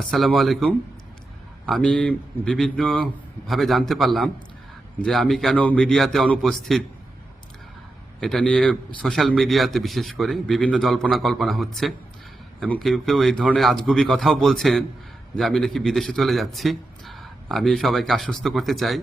আসসালামু আলাইকুম। আমি বিভিন্নভাবে জানতে পারলাম যে আমি কেন মিডিয়াতে অনুপস্থিত। এটা নিয়ে সোশ্যাল মিডিয়াতে বিশেষ করে বিভিন্ন জল্পনা কল্পনা হচ্ছে এবং কেউ কেউ এই ধরনের আজগুবি কথাও বলছেন যে আমি নাকি বিদেশে চলে যাচ্ছি। আমি সবাইকে আশ্বস্ত করতে চাই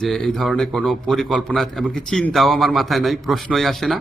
যে এই ধরনের কোনো পরিকল্পনা, এমনকি চিন্তাও আমার মাথায় নাই, প্রশ্নই আসে না।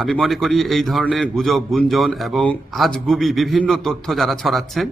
আমি মনে করি এই ধরনের গুজব, গুঞ্জন এবং আজগুবি বিভিন্ন তথ্য যারা ছড়াচ্ছেন,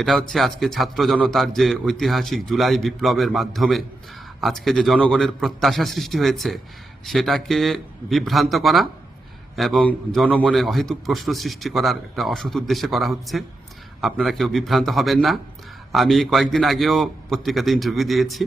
এটা হচ্ছে আজকে ছাত্র জনতার যে ঐতিহাসিক জুলাই বিপ্লবের মাধ্যমে আজকে যে জনগণের প্রত্যাশা সৃষ্টি হয়েছে, সেটাকে বিভ্রান্ত করা এবং জনমনে অহেতুক প্রশ্ন সৃষ্টি করার একটা অসৎ উদ্দেশ্যে করা হচ্ছে। আপনারা কেউ বিভ্রান্ত হবেন না। আমি কয়েকদিন আগেও পত্রিকাতে ইন্টারভিউ দিয়েছি।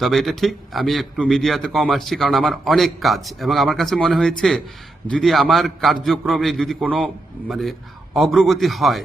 তবে এটা ঠিক, আমি একটু মিডিয়াতে কম আসছি কারণ আমার অনেক কাজ এবং আমার কাছে মনে হয়েছে যদি আমার কার্যক্রমে যদি কোনো মানে অগ্রগতি হয়,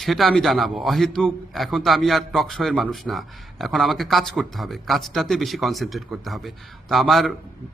সেটা আমি জানাব। অহেতুক এখন তো আমি আর টক শোয়ের মানুষ না। এখন আমাকে কাজ করতে হবে, কাজটাতে বেশি কনসেন্ট্রেট করতে হবে। তো আমার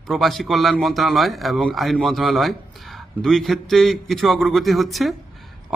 প্রবাসী কল্যাণ মন্ত্রণালয় এবং আইন মন্ত্রণালয় দুই ক্ষেত্রেই কিছু অগ্রগতি হচ্ছে।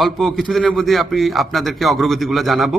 অল্প কিছুদিনের মধ্যে আপনি আপনাদেরকে অগ্রগতিগুলো জানাব।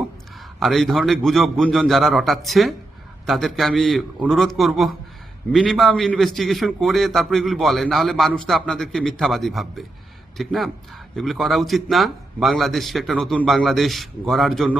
আর এই ধরনের গুজব গুঞ্জন যারা রটাচ্ছে তাদেরকে আমি অনুরোধ করব মিনিমাম ইনভেস্টিগেশন করে তারপরে এগুলি বলে না হলে মানুষ তো আপনাদেরকে মিথ্যাবাদী ভাববে। ঠিক না? এগুলি করা উচিত না। বাংলাদেশকে একটা নতুন বাংলাদেশ গড়ার জন্য,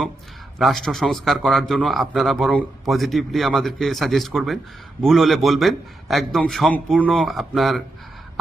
রাষ্ট্র সংস্কার করার জন্য আপনারা বরং পজিটিভলি আমাদেরকে সাজেস্ট করবেন, ভুল হলে বলবেন, একদম সম্পূর্ণ আপনার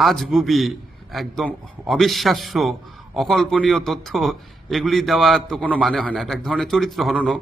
আজগুবি, একদম অবিশ্বাস্য, অকল্পনীয় তথ্য এগুলি দেওয়া তো কোনো মানে হয় না। এটা এক ধরনের চরিত্র হননও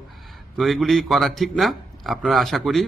তো এগুলি করা ঠিক না। আপনারা আশা করি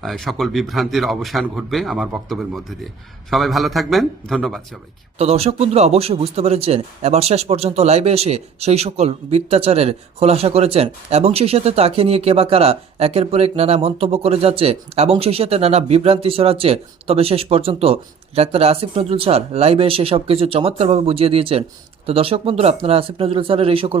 সকল বিভ্রান্তির অবসান ঘটবে আমার বক্তব্যের মধ্যে দিয়ে। সবাই ভালো থাকবেন, ধন্যবাদ সবাইকে। তো দর্শক বন্ধুরা, অবশ্যই বুঝতে পেরেছেন, এবার শেষ পর্যন্ত লাইভে এসে সেই সকল বৃত্তাচারের খোলাসা করেছেন, এবং সেই সাথে তাকে নিয়ে কে বা কারা একের পর এক নানা মন্তব্য করে যাচ্ছে, এবং সেই সাথে নানা বিভ্রান্তি ছড়াচ্ছে। তবে শেষ পর্যন্ত ডাক্তার আসিফ নজরুল স্যার লাইভে এসে সব কিছু চমৎকারভাবে বুঝিয়ে দিয়েছেন। তো দর্শক বন্ধুরা, আপনারা আসিফ নজরুল স্যারের এই সকল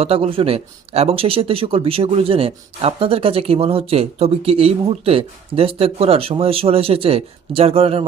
কথাগুলো শুনে এবং সেই সাথে এই সকল বিষয়গুলো জেনে আপনাদের কাছে কি মনে হচ্ছে? তবে কি এই মুহূর্তে দেশ ত্যাগ করার সময় চলে এসেছে, যার কারণে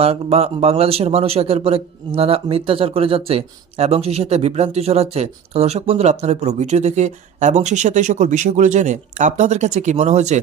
বাংলাদেশের মানুষ একের পরে নানা মিথ্যাচার করে যাচ্ছে এবং সেই সাথে বিভ্রান্তি ছড়াচ্ছে। তো দর্শক বন্ধুরা, আপনারা পুরো ভিডিও দেখে এবং সেই সাথে এই সকল বিষয়গুলো জেনে আপনাদের কাছে কি মনে হয়েছে,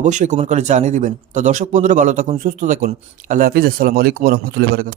অবশ্যই কমেন্ট করে জানিয়ে দিবেন। তো দর্শক বন্ধুরা, ভালো থাকুন, সুস্থ থাকুন। আল্লাহ হাফিজ, আসসালামু আলাইকুম রহমতুল্লাহ বারকাত